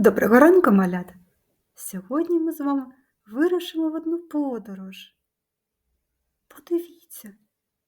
Доброго ранку, малята! Сьогодні ми з вами вирушимо в одну подорож. Подивіться,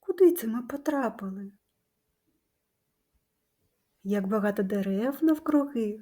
куди це ми потрапили. Як багато дерев навкруги.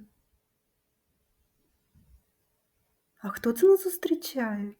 А хто це нас зустрічає?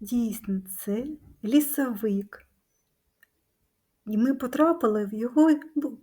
Дійсно, це лісовик. І ми потрапили в його, в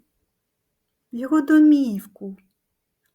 його домівку,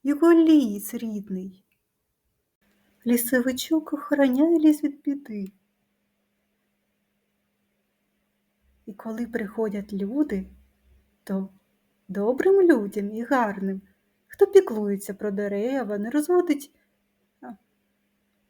його ліс рідний. Лісовичок охороняє ліс від біди. І коли приходять люди, то добрим людям і гарним, хто піклується про дерева, не розводить,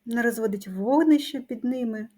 не розводить вогнище під ними,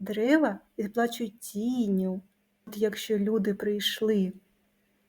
дерева відплачують тінню. От якщо люди прийшли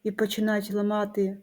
і починають ламати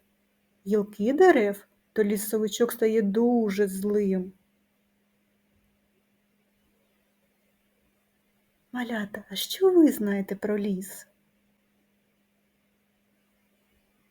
гілки дерев, то лісовичок стає дуже злим. Малята, а що ви знаєте про ліс?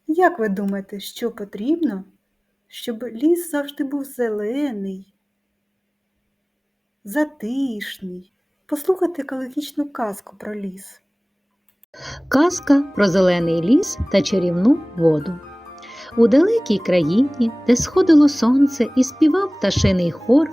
Як ви думаєте, що потрібно, щоб ліс завжди був зелений, затишний? Послухайте екологічну казку про ліс. Казка про зелений ліс та чарівну воду. У далекій країні, де сходило сонце і співав пташиний хор,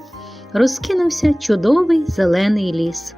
розкинувся чудовий зелений ліс.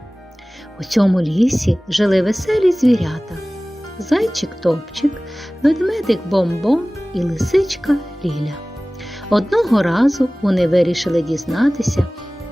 У цьому лісі жили веселі звірята зайчик Топчик, ведмедик Бомбом і лисичка Ліля. Одного разу вони вирішили дізнатися,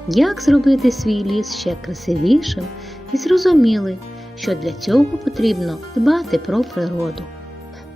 як зробити свій ліс ще красивішим, і зрозуміли, що для цього потрібно дбати про природу.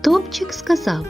Топчик сказав: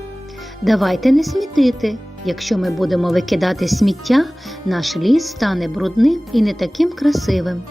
Давайте не смітити. Якщо ми будемо викидати сміття, наш ліс стане брудним і не таким красивим.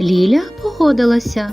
Ліля погодилася.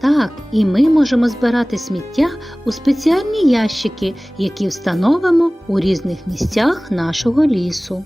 Так, і ми можемо збирати сміття у спеціальні ящики, які встановимо у різних місцях нашого лісу.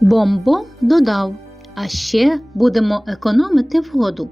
Бомбом додав, а ще будемо економити воду.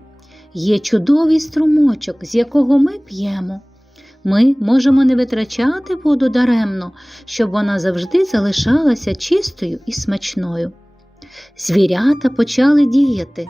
Є чудовий струмочок, з якого ми п'ємо. Ми можемо не витрачати воду даремно, щоб вона завжди залишалася чистою і смачною. Звірята почали діяти.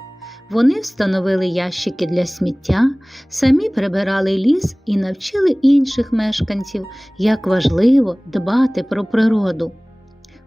Вони встановили ящики для сміття, самі прибирали ліс і навчили інших мешканців, як важливо дбати про природу.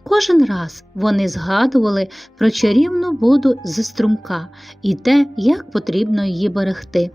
Кожен раз вони згадували про чарівну воду зі струмка і те, як потрібно її берегти.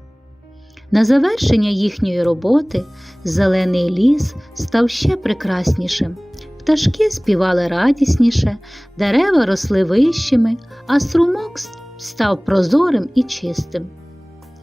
На завершення їхньої роботи зелений ліс став ще прекраснішим. Пташки співали радісніше, дерева росли вищими, а струмок став прозорим і чистим.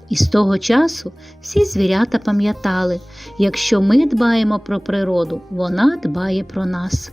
І з того часу всі звірята пам'ятали, якщо ми дбаємо про природу, вона дбає про нас.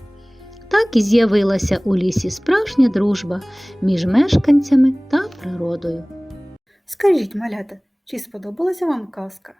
Так і з'явилася у лісі справжня дружба між мешканцями та природою. Скажіть, малята, чи сподобалася вам казка?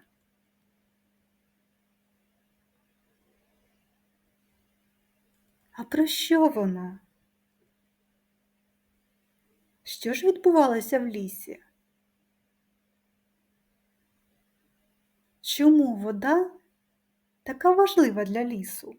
А про що вона? Що ж відбувалося в лісі? Чому вода така важлива для лісу?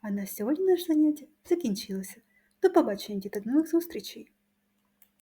А на сьогодні наше заняття закінчилося. До побачення, діти, до нових зустрічей!